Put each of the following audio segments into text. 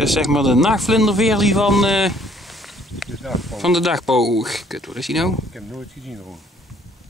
Dat is zeg maar de nachtvlinderversie van, eh, De van de. Kut, wat is die nou? Ik heb hem nooit gezien Ron.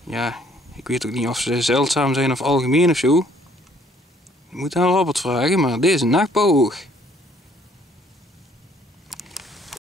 Ja, ik weet ook niet of ze zeldzaam zijn of algemeen of zo. Je moet aan Robert vragen, maar deze is een.